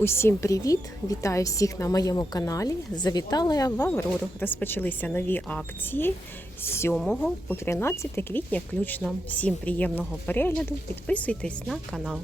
Усім привіт! Вітаю всіх на моєму каналі. Завітала я в Аврору. Розпочалися нові акції з 7 по 13 квітня включно. Всім приємного перегляду. Підписуйтесь на канал.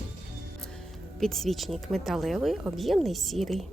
Підсвічник металевий, об'ємний сірий.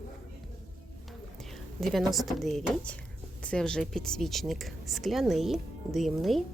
99. Це вже підсвічник скляний, димний.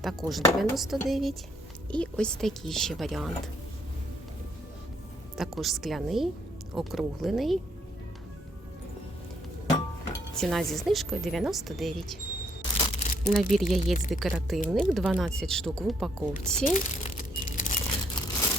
Також 99. І ось такий ще варіант. Також скляний, округлений. Ціна зі знижкою 99. Набір яєць декоративних 12 штук в упаковці.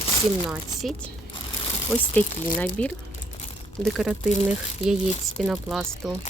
17. Ось такий набір декоративних яєць з пінопласту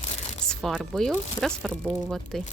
з фарбою розфарбовувати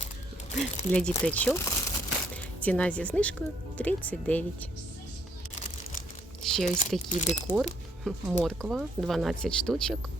для діточок. Ціна зі знижкою 39. Ще ось такий декор. Морква 12 штучок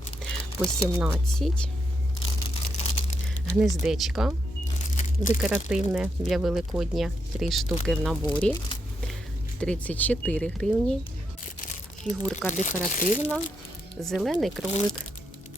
по 17. Гнездечка декоративне для Великодня 3 штуки в наборі. 34 гривні. Фігурка декоративна. Зелений кролик.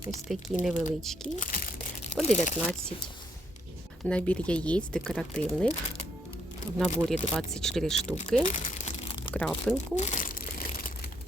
Ось такий невеличкий. По 19. Набір яєць декоративних. В наборі 24 штуки. Крапинку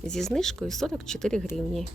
зі знижкою 44 гривні.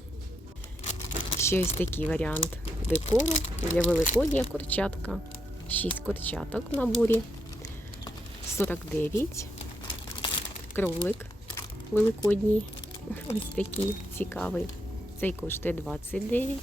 Ще ось такий варіант декору для Великодня курчатка. 6 курчаток в наборі. 49. Кролик великодній. Ось такий цікавий. Цей коштує 29.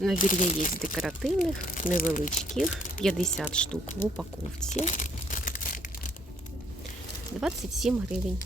Набір яєць декоративних, невеличких, 50 штук в упаковці. 27 гривень.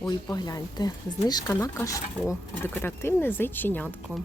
Ой, погляньте, знижка на кашпо. Декоративне зайченятко.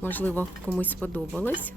Можливо, комусь сподобалось.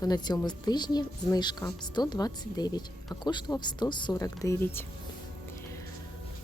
То на цьому тижні знижка 129, а коштував 149.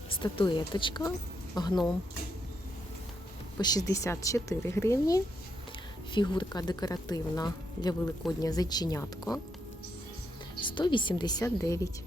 Статуеточка, гном по 64 гривні. Фігурка декоративна для Великодня зайченятко 189.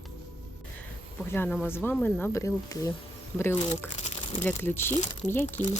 Поглянемо з вами на брелки. Брелок для ключів м'який.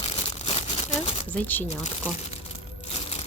Зайченятко.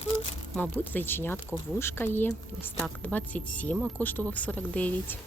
Ну, Мабуть, зайченятко вушка є. Ось так, 27, а коштував 49.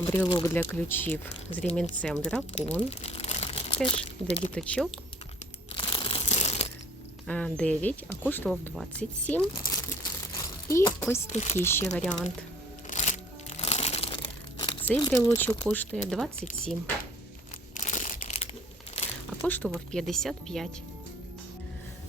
Брелок для ключів з ремінцем дракон. Теж для діточок. 9, а коштував 27. І ось такий ще варіант. Цей брелочок коштує 27, а коштував 55.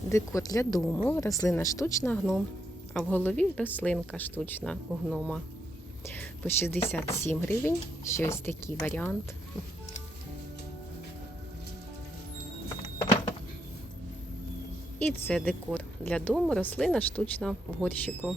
Декор для дому, рослина штучна гном, а в голові рослинка штучна гнома. По 67 гривень. Ще ось такий варіант. І це декор для дому, рослина штучна в горщику.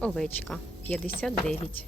Овечка 59.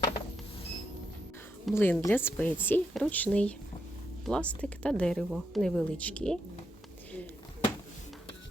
Блин для спецій ручний. Пластик та дерево невеличкі.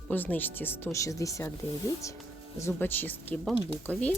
По знижці 169. Зубочистки бамбукові.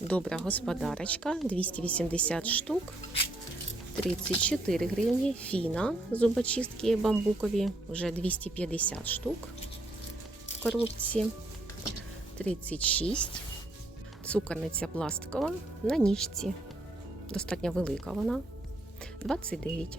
Добра господарочка 280 штук. 34 гривні. Фіна зубочистки бамбукові, вже 250 штук в коробці. 36. Цукорниця пластикова на ніжці. Достатньо велика вона. 29.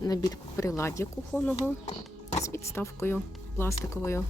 Набір приладдя кухонного з підставкою пластиковою.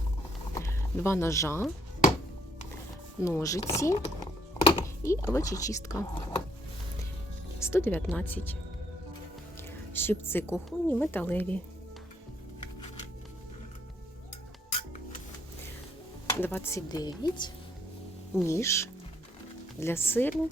Два ножа, ножиці і овочечистка 119. Щипці кухонні металеві. 29. Ніж для сиру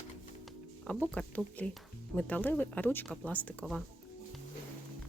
або картоплі. Металевий, а ручка пластикова.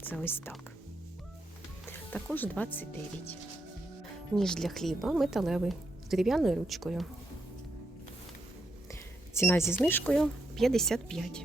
Це ось так. Також 29. Ніж для хліба металевий з дерев'яною ручкою. Ціна зі знижкою 55.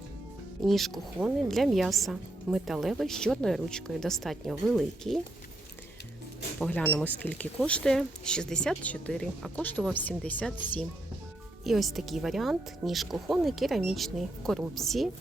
Ніж кухонний для м'яса. Металевий з чорною ручкою. Достатньо великий. Поглянемо, скільки коштує. 64, а коштував 77. І ось такий варіант ніж кухонний керамічний в коробці.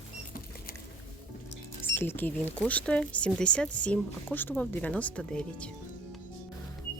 Скільки він коштує? 77, а коштував 99.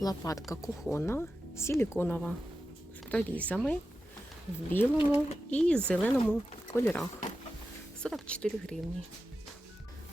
Лопатка кухонна, силіконова з прорізами в білому і зеленому кольорах. 44 гривні.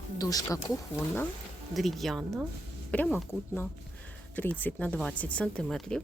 Дужка кухонна, дерев'яна, прямокутна, 30 на 20 сантиметрів.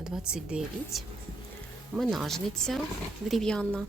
29. Менажниця дерев'яна.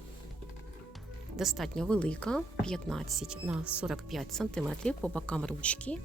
Достатньо велика, 15 на 45 сантиметрів по бокам ручки.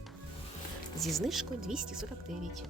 Зі знижкою 249.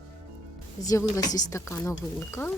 З'явилась ось така новинка.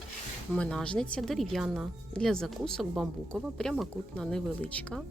Менажниця дерев'яна для закусок бамбукова, прямокутна, невеличка.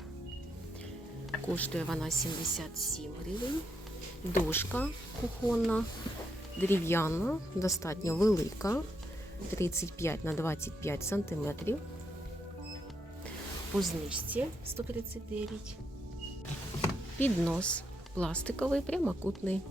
Коштує вона 77 гривень. Дошка кухонна, дерев'яна, достатньо велика, 35 на 25 сантиметрів. По знижці 139. Піднос пластиковий, прямокутний.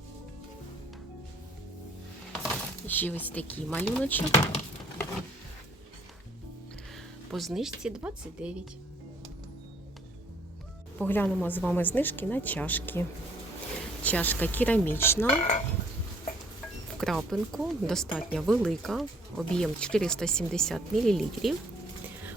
Ще ось такий малюночок. По знижці 29. Поглянемо з вами знижки на чашки. Чашка керамічна, в крапинку, достатньо велика, об'єм 470 мл.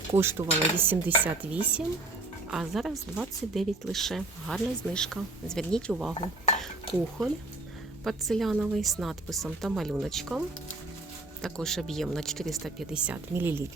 Коштувала 88, а зараз 29 лише. Гарна знижка. Зверніть увагу. Кухоль порцеляновий з надписом та малюночком. Також об'єм на 450 мл.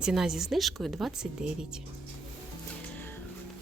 Ціна зі знижкою 29.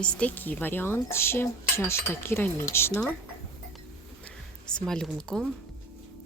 Ось такий варіант ще. Чашка керамічна з малюнком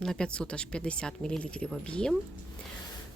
на 550 мл об'єм.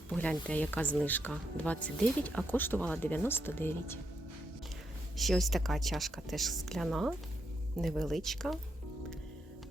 Погляньте, яка знижка 29, а коштувала 99. Ще ось така чашка теж скляна, невеличка.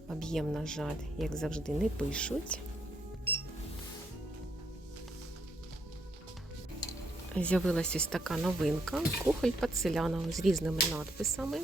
Об'єм, на жаль, як завжди, не пишуть. З'явилася ось така новинка, кухоль порцеляновий з різними надписами.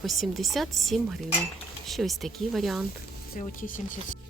По 77 гривень. Ще ось такий варіант. Це оті 70.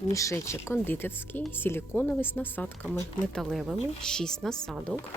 Мішечок кондитерський, силіконовий з насадками металевими, 6 насадок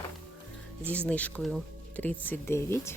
зі знижкою 39.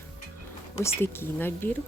Ось такий набір.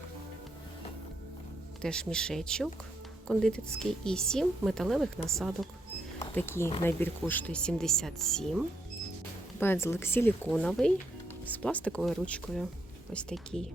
Теж мішечок кондитерський і 7 металевих насадок. Такий набір коштує 77. Бензлик силіконовий з пластиковою ручкою. Ось такий.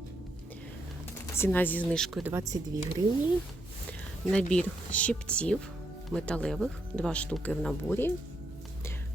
Ціна зі знижкою 22 гривні. Набір щипців металевих, два штуки в наборі.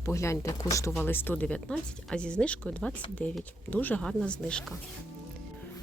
Погляньте, коштували 119, а зі знижкою 29. Дуже гарна знижка.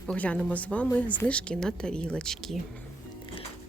Поглянемо з вами знижки на тарілочки.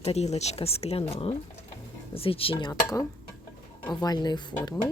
Тарілочка скляна, зайченятка овальної форми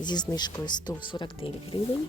зі знижкою 149 гривень.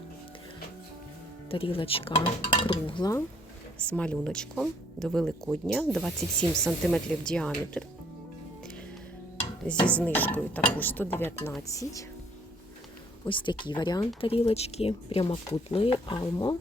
Тарілочка кругла з малюночком до Великодня, 27 см діаметр. Зі знижкою також 119. Ось такий варіант тарілочки прямокутної алмо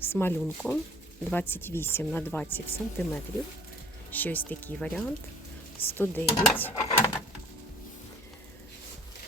з малюнком 28 на 20 см. Ще ось такий варіант 109.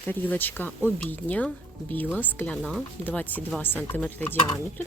Тарілочка обідня, біла, скляна, 22 см діаметр,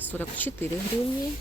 44 гривні.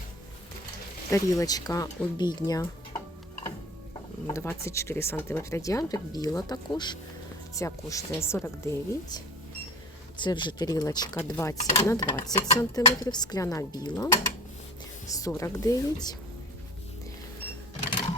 Тарілочка обідня 24 см діаметр, біла також. Ця коштує 49. Це вже тарілочка 20 на 20 см, скляна біла 49.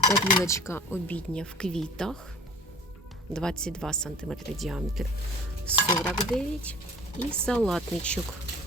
Тарілочка обідня в квітах 22 см діаметр 49. І салатничок.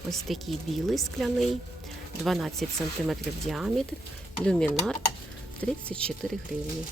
Ось такий білий скляний, 12 см діаметр, люмінар 34 гривні.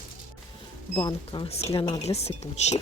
Банка скляна для сипучих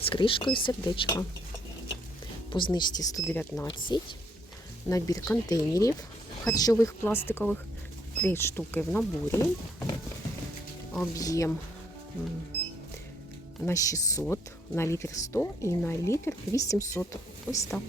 з кришкою сердечка. По знижці 119. Набір контейнерів харчових пластикових. 3 штуки в наборі. Об'єм на 600, на літр 100 і на літр 800. Ось так.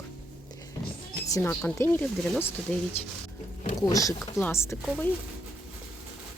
Ціна контейнерів 99. Кошик пластиковий,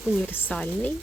універсальний,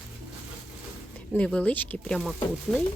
невеличкий, прямокутний.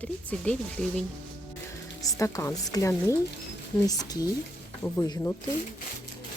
39 гривень. Стакан скляний, низький, вигнутий.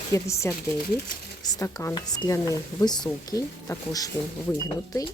59. Стакан скляний високий, також він вигнутий.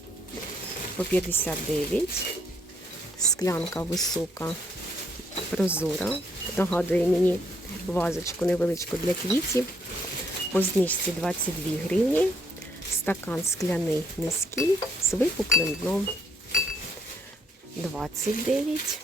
По 59. Склянка висока, прозора. Нагадує мені вазочку невеличку для квітів. По знижці 22 гривні. Стакан скляний низький з випуклим дном. 29.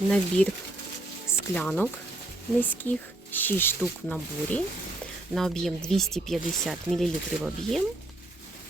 Набір склянок низьких, 6 штук в наборі. На об'єм 250 мл об'єм.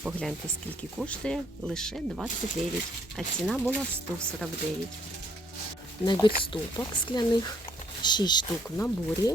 Погляньте, скільки коштує лише 29, а ціна була 149. Набір стопок скляних, 6 штук в наборі,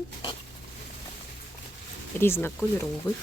різнокольорових,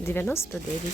99.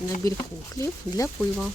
Набір куклів для пива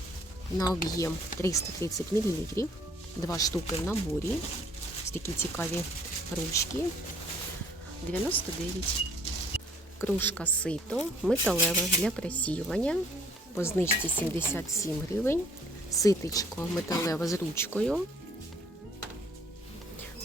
на об'єм 330 мл, 2 штуки в наборі. Ось такі цікаві ручки, 99. Кружка сито металева для просіювання. По знижці 77 гривень. Ситечко металеве з ручкою.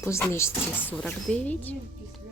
По знижці 49.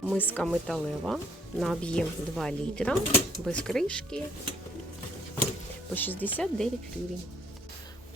Миска металева на об'єм 2 літра. Без кришки. По 69 гривень.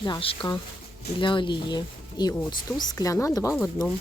Пляшка для олії і оцту. Скляна 2 в одному.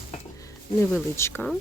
Невеличка.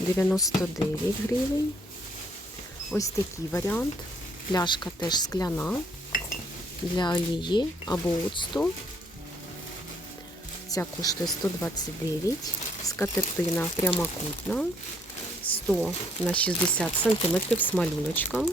99 гривень. Ось такий варіант. Пляшка теж скляна для олії або оцту. Ця коштує 129. Скатертина прямокутна. 100 на 60 см з малюночком.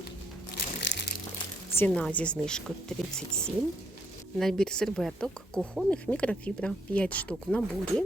Ціна зі знижкою 37. Набір серветок кухонних мікрофібра 5 штук в наборі.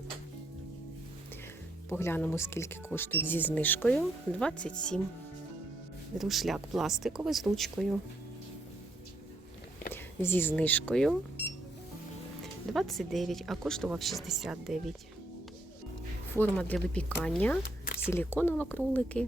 Поглянемо, скільки коштують зі знижкою. 27. Рушляк пластиковий з ручкою. Зі знижкою 29, а коштував 69. Форма для випікання, силіконова кролики.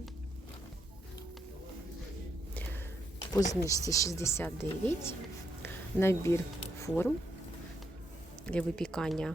По знижці 69. Набір форм для випікання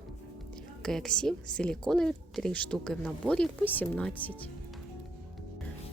кексів, силіконові 3 штуки в наборі по 17.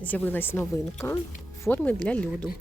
З'явилась новинка форми для льоду.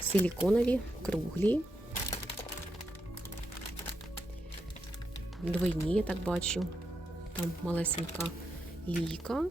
Силіконові, круглі. Двойні, я так бачу. Там малесенька лійка.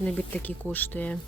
Набір такий коштує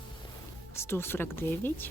149.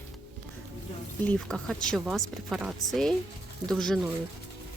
Плівка харчова з перфорацією довжиною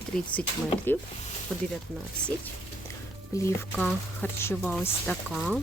30 метрів по 19. Плівка харчова ось така.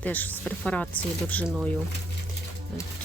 Теж з перфорацією довжиною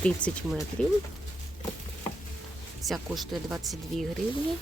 30 метрів. Ця коштує 22 гривні.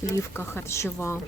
Плівка харчова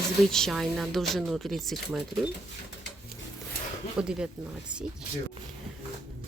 звичайна довжиною 30 метрів по 19.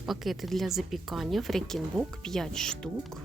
Пакети для запікання фрекінбок 5 штук.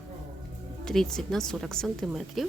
30 на 40 сантиметрів.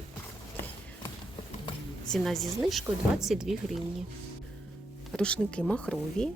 Ціна зі знижкою 22 гривні. Рушники махрові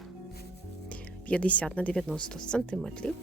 50 на 90 сантиметрів.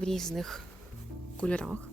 В різних кольорах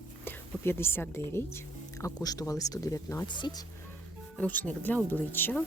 по 59, а коштували 119. Рушник для обличчя.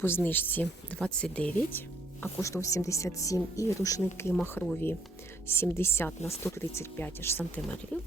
По знижці 29 а коштував 77 і рушники махрові 70 на 135 аж сантиметрів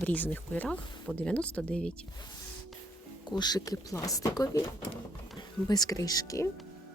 в різних кольорах по 99. Кошики пластикові, без кришки,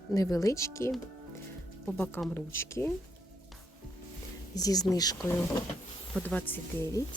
невеличкі, по бокам ручки, зі знижкою по 29.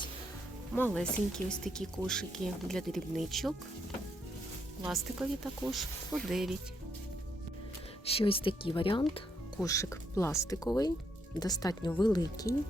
Малесенькі ось такі кошики для дрібничок. Пластикові також по 9. Ще ось такий варіант. Кошик пластиковий, достатньо великий,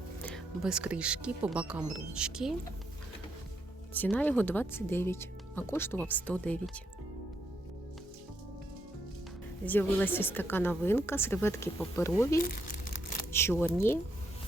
без кришки, по бокам ручки. Ціна його 29, а коштував 109. З'явилася ось така новинка. Серветки паперові, чорні,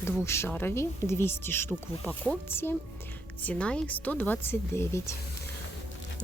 двохшарові, 200 штук в упаковці. Ціна їх 129.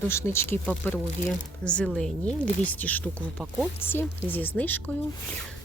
Рушнички паперові зелені, 200 штук в упаковці зі знижкою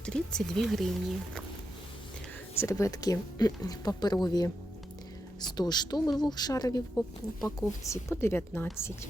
32 гривні. Серветки паперові 100 штук двохшарові в упаковці по 19.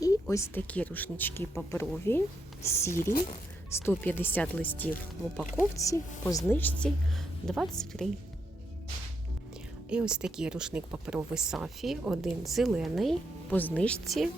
І ось такі рушнички паперові, сірі, 150 листів в упаковці по знижці 20 гривень. І ось такий рушник паперовий Сафі, один зелений по знижці